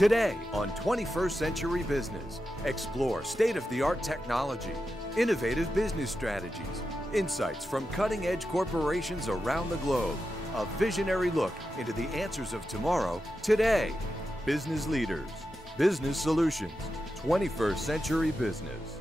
Today on 21st Century Business, explore state of the art technology, innovative business strategies, insights from cutting edge corporations around the globe, a visionary look into the answers of tomorrow today. Business leaders, business solutions, 21st Century Business.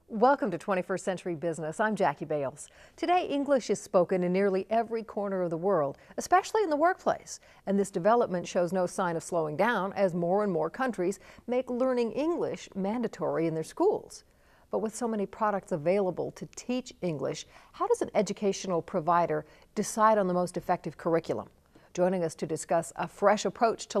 Welcome to 21st Century Business. I'm Jackie Bales. Today, English is spoken in nearly every corner of the world, especially in the workplace. And this development shows no sign of slowing down as more and more countries make learning English mandatory in their schools. But with so many products available to teach English, how does an educational provider decide on the most effective curriculum? Joining us to discuss a fresh approach to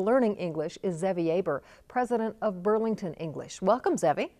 learning English is Zevi Aber, president of Burlington English. Welcome, Zevi.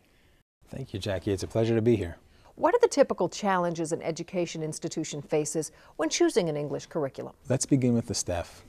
Thank you, Jackie. It's a pleasure to be here. What are the typical challenges an education institution faces when choosing an English curriculum? Let's begin with the staff.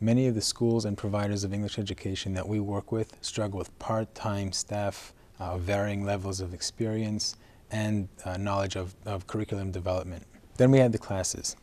Many of the schools and providers of English education that we work with struggle with part-time staff, uh, varying levels of experience, and uh, knowledge of, of curriculum development. Then we have the classes.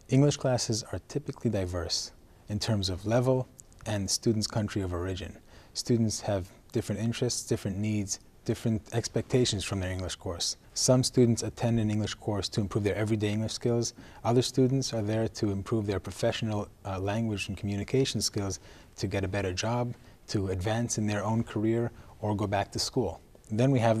English classes are typically diverse in terms of level and students' country of origin. Students have different interests, different needs, different expectations from their English course. Some students attend an English course to improve their everyday English skills. Other students are there to improve their professional uh, language and communication skills to get a better job, to advance in their own career, or go back to school. Then we have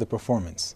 the performance.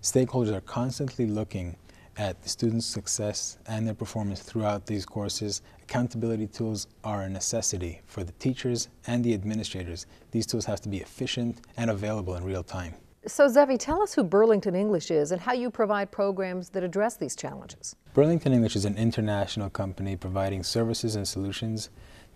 Stakeholders are constantly looking at the students' success and their performance throughout these courses. Accountability tools are a necessity for the teachers and the administrators. These tools have to be efficient and available in real time. So, Zevi, tell us who Burlington English is and how you provide programs that address these challenges. Burlington English is an international company providing services and solutions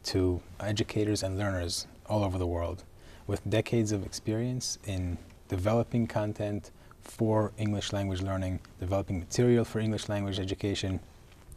to educators and learners all over the world with decades of experience in developing content, for English language learning, developing material for English language education,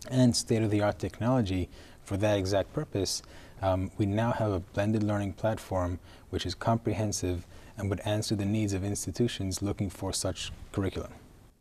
and state-of-the-art technology for that exact purpose, um, we now have a blended learning platform which is comprehensive and would answer the needs of institutions looking for such curriculum.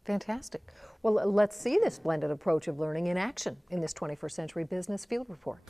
Fantastic. Well, let's see this blended approach of learning in action in this 21st Century Business Field Report.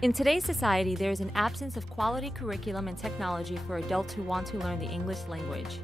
In today's society, there is an absence of quality curriculum and technology for adults who want to learn the English language.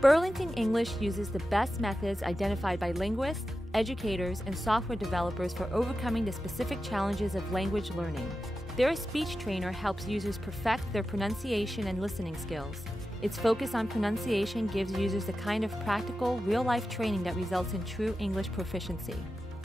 Burlington English uses the best methods identified by linguists, educators, and software developers for overcoming the specific challenges of language learning. Their speech trainer helps users perfect their pronunciation and listening skills. Its focus on pronunciation gives users the kind of practical, real-life training that results in true English proficiency.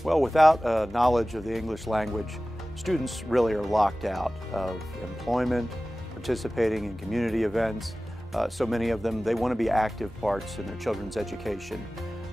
Well, without uh, knowledge of the English language, students really are locked out of employment, participating in community events, uh, so many of them, they want to be active parts in their children's education.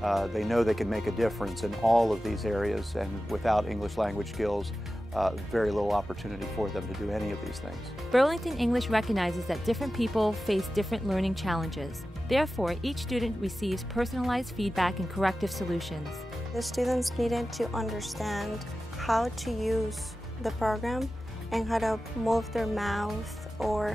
Uh, they know they can make a difference in all of these areas and without English language skills, uh, very little opportunity for them to do any of these things. Burlington English recognizes that different people face different learning challenges. Therefore, each student receives personalized feedback and corrective solutions. The students needed to understand how to use the program and how to move their mouth or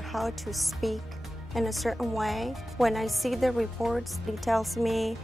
how to speak in a certain way. When I see the reports, it tells me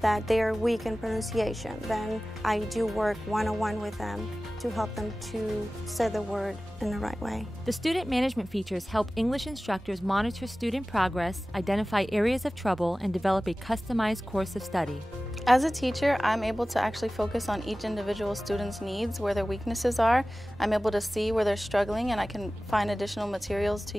that they are weak in pronunciation. Then I do work one-on-one with them to help them to say the word in the right way. The student management features help English instructors monitor student progress, identify areas of trouble, and develop a customized course of study. As a teacher, I'm able to actually focus on each individual student's needs, where their weaknesses are. I'm able to see where they're struggling and I can find additional materials to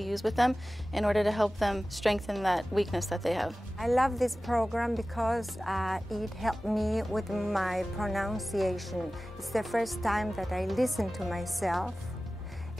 use with them in order to help them strengthen that weakness that they have. I love this program because uh, it helped me with my pronunciation. It's the first time that I listen to myself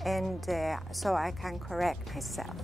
and uh, so I can correct myself.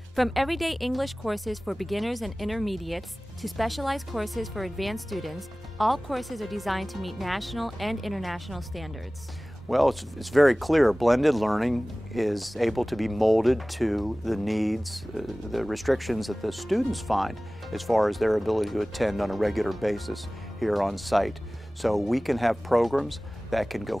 From everyday English courses for beginners and intermediates to specialized courses for advanced students, all courses are designed to meet national and international standards. Well, it's, it's very clear. Blended learning is able to be molded to the needs, uh, the restrictions that the students find as far as their ability to attend on a regular basis here on site. So we can have programs that can go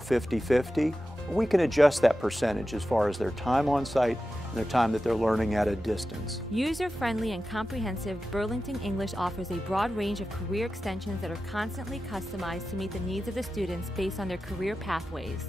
50-50. We can adjust that percentage as far as their time on site and the time that they're learning at a distance. User-friendly and comprehensive, Burlington English offers a broad range of career extensions that are constantly customized to meet the needs of the students based on their career pathways.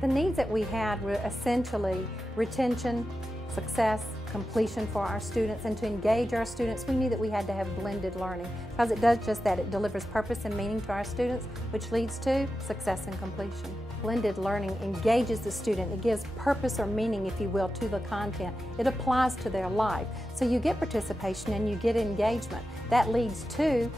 The needs that we had were essentially retention, success, completion for our students, and to engage our students, we knew that we had to have blended learning because it does just that. It delivers purpose and meaning to our students, which leads to success and completion. Blended learning engages the student. It gives purpose or meaning, if you will, to the content. It applies to their life. So you get participation and you get engagement. That leads to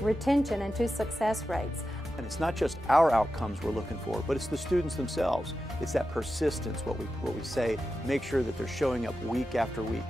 retention and to success rates. And it's not just our outcomes we're looking for, but it's the students themselves. It's that persistence, what we, what we say, make sure that they're showing up week after week.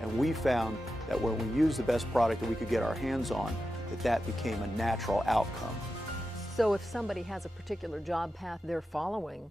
And we found that when we use the best product that we could get our hands on, that that became a natural outcome. So if somebody has a particular job path they're following,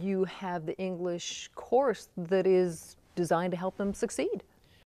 you have the English course that is designed to help them succeed.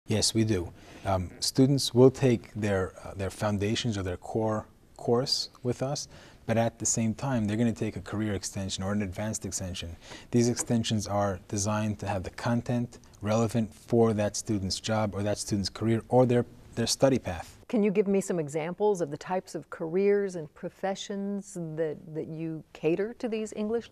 Yes, we do. Um, students will take their, uh, their foundations or their core course with us, but at the same time, they're going to take a career extension or an advanced extension. These extensions are designed to have the content relevant for that student's job or that student's career or their, their study path. Can you give me some examples of the types of careers and professions that, that you cater to these English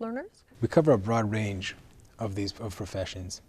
learners? We cover a broad range of these of professions,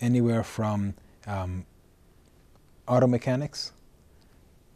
anywhere from um, auto mechanics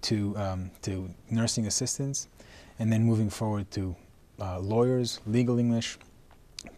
to, um, to nursing assistants, and then moving forward to uh, lawyers, legal English,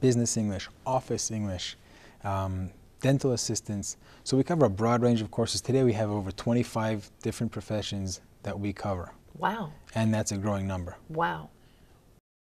business English, office English, um, dental assistants. So we cover a broad range of courses. Today we have over 25 different professions that we cover. Wow. And that's a growing number. Wow.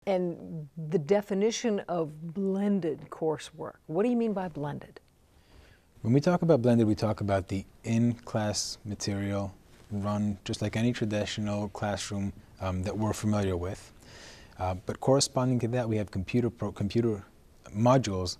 And the definition of blended coursework, what do you mean by blended? When we talk about blended, we talk about the in-class material run just like any traditional classroom um, that we're familiar with. Uh, but corresponding to that, we have computer, computer modules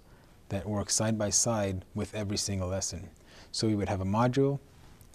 that work side by side with every single lesson. So we would have a module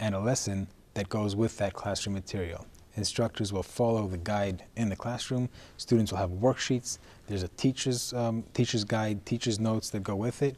and a lesson that goes with that classroom material. Instructors will follow the guide in the classroom. Students will have worksheets. There's a teacher's, um, teacher's guide, teacher's notes that go with it.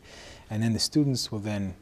And then the students will then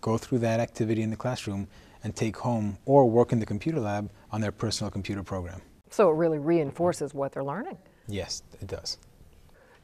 go through that activity in the classroom and take home or work in the computer lab on their personal computer program. So it really reinforces what they're learning. Yes, it does.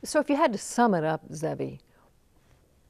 So if you had to sum it up, Zevi,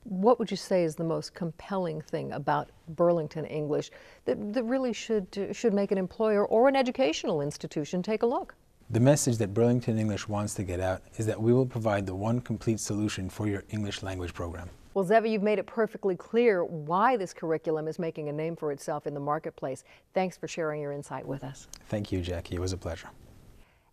what would you say is the most compelling thing about Burlington English that, that really should, should make an employer or an educational institution take a look? The message that Burlington English wants to get out is that we will provide the one complete solution for your English language program. Well, Zevi, you've made it perfectly clear why this curriculum is making a name for itself in the marketplace. Thanks for sharing your insight with us. Thank you, Jackie. It was a pleasure.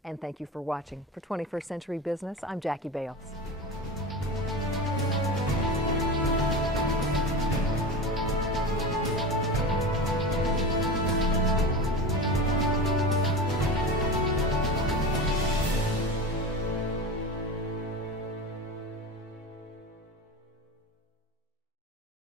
And thank you for watching. For 21st Century Business, I'm Jackie Bales.